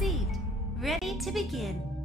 received. Ready to begin.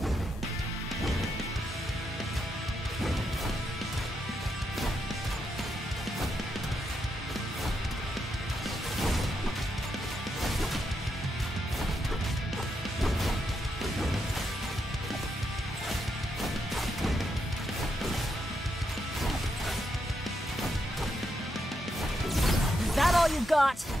All you got?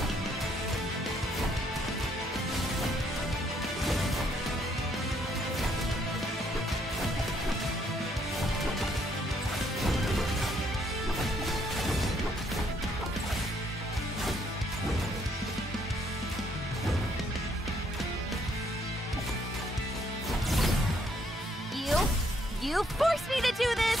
You forced me to do this!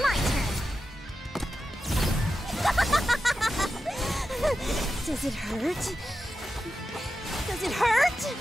My turn! Does it hurt? Does it hurt?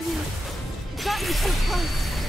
You got me too close.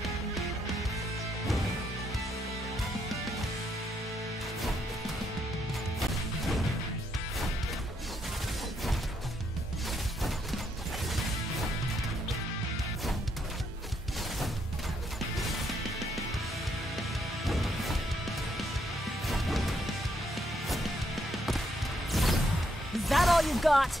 Is that all you got?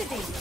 Activated.